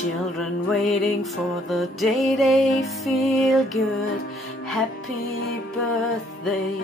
Children waiting for the day they feel good. Happy birthday,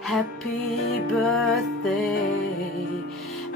happy birthday.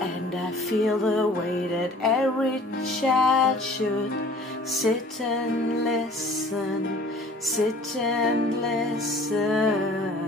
And I feel the way that every child should sit and listen, sit and listen.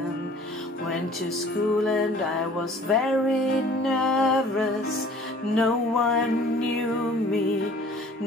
Went to school and I was very nervous. No one knew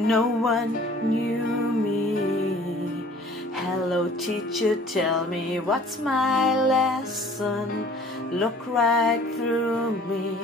no one knew me. Hello, teacher, tell me what's my lesson. Look right through me,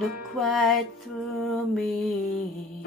look right through me.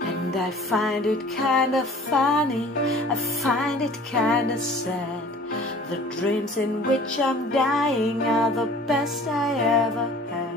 And I find it kind of funny, I find it kind of sad. The dreams in which I'm dying are the best I ever had.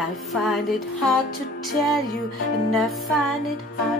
I find it hard to tell you, and I find it hard